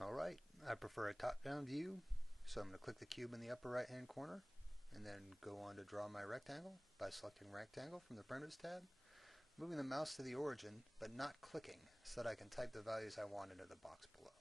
Alright, I prefer a top-down view, so I'm going to click the cube in the upper right hand corner and then go on to draw my rectangle by selecting rectangle from the primitives tab, moving the mouse to the origin but not clicking so that I can type the values I want into the box below.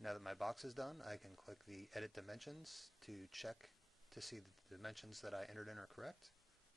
Now that my box is done, I can click the edit dimensions to check to see that the dimensions that I entered in are correct.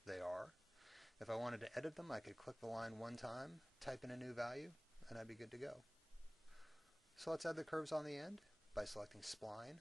They are. If I wanted to edit them, I could click the line one time, type in a new value, and I'd be good to go. So let's add the curves on the end by selecting spline.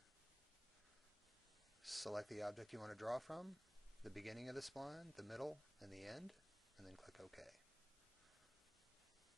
Select the object you want to draw from, the beginning of the spline, the middle, and the end, and then click OK.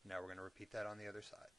Now we're going to repeat that on the other side.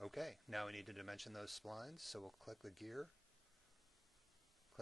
Okay, now we need to dimension those splines, so we'll click the gear,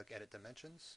click Edit Dimensions,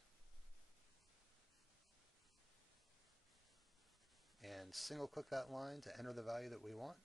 and single click that line to enter the value that we want,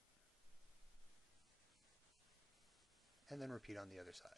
and then repeat on the other side.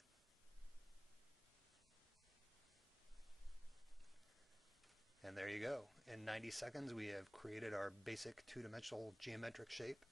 And there you go. In 90 seconds we have created our basic two-dimensional geometric shape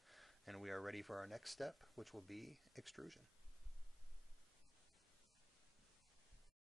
and we are ready for our next step, which will be extrusion.